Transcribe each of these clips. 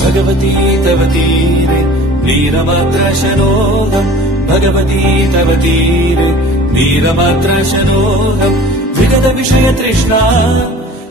ഭഗവതീ തവതീരേ तीरे वीरमात्रशनोऽहम् भगवती तव तीरे। वीरमात्रशनोऽहम् विगतविषयतृष्णा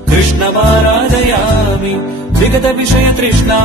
कृष्णमाराधयामि विगतविषयतृष्णा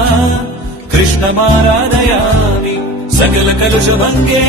कृष्णमाराधयामि सकलकलुषभङ्गे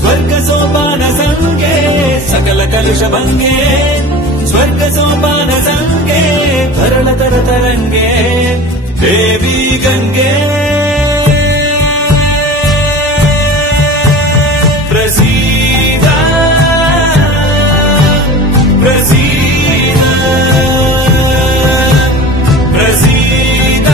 स्वर्गसोपानसङ्गे सकलकलुषभङ्गे स्वर्गसोपानसङ्गे तरलतरतरङ्गे देवी गङ्गे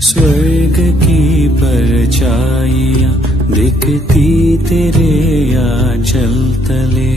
स्वर्ग की परछाइयाँ दिखती तेरे आंचल तले।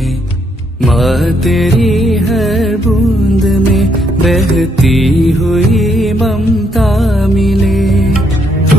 माँ तेरी हर बूंद में बहती हुई ममता मिले।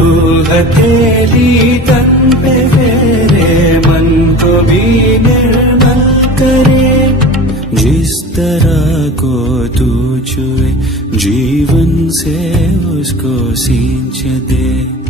तू हथेली तन पे मन को भी निर्मल करे। जिस तरह को तू छुए, जीवन से उसको सींच दे।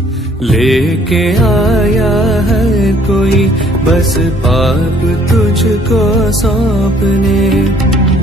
लेके आया है कोई, बस पाप तुझको सौंपने।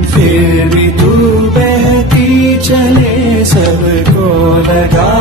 फिर भी तू बहती चले, सबको लगा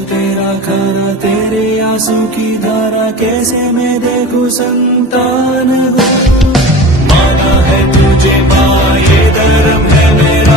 तेरा खाना, तेरे आँसू की धारा, कैसे मैं देखूँ संतान माना है तुझे माँ, ये धर्म है मेरा।